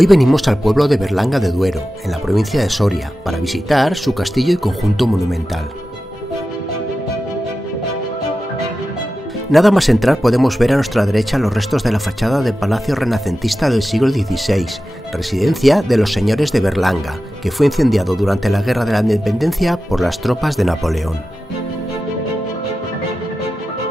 Hoy venimos al pueblo de Berlanga de Duero, en la provincia de Soria, para visitar su castillo y conjunto monumental. Nada más entrar podemos ver a nuestra derecha los restos de la fachada del palacio renacentista del siglo XVI, residencia de los señores de Berlanga, que fue incendiado durante la Guerra de la Independencia por las tropas de Napoleón.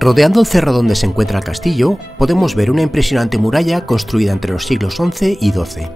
Rodeando el cerro donde se encuentra el castillo, podemos ver una impresionante muralla construida entre los siglos XI y XII.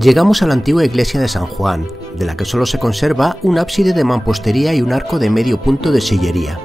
Llegamos a la antigua iglesia de San Juan, de la que solo se conserva un ábside de mampostería y un arco de medio punto de sillería.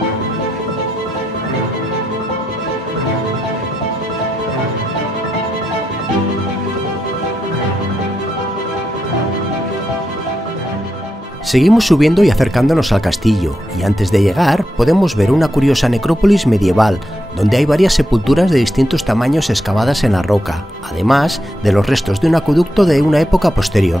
Seguimos subiendo y acercándonos al castillo, y antes de llegar podemos ver una curiosa necrópolis medieval, donde hay varias sepulturas de distintos tamaños excavadas en la roca, además de los restos de un acueducto de una época posterior.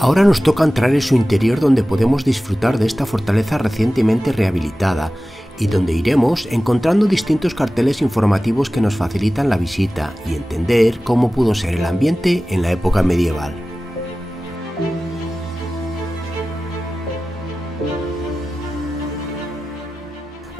Ahora nos toca entrar en su interior donde podemos disfrutar de esta fortaleza recientemente rehabilitada y donde iremos encontrando distintos carteles informativos que nos facilitan la visita y entender cómo pudo ser el ambiente en la época medieval.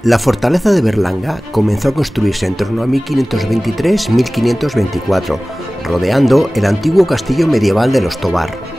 La fortaleza de Berlanga comenzó a construirse en torno a 1523-1524, rodeando el antiguo castillo medieval de los Tobar.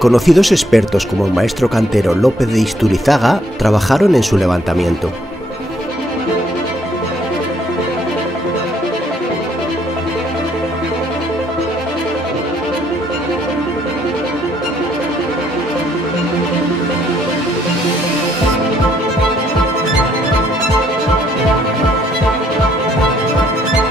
Conocidos expertos como el maestro cantero López de Isturizaga trabajaron en su levantamiento.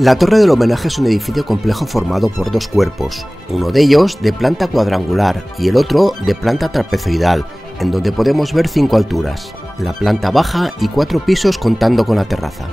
La Torre del Homenaje es un edificio complejo formado por dos cuerpos, uno de ellos de planta cuadrangular y el otro de planta trapezoidal, en donde podemos ver cinco alturas, la planta baja y cuatro pisos contando con la terraza.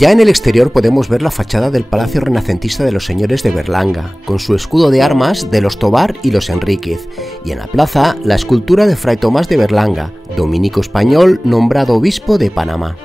Ya en el exterior podemos ver la fachada del Palacio Renacentista de los Señores de Berlanga, con su escudo de armas de los Tobar y los Enríquez, y en la plaza la escultura de Fray Tomás de Berlanga, dominico español nombrado obispo de Panamá.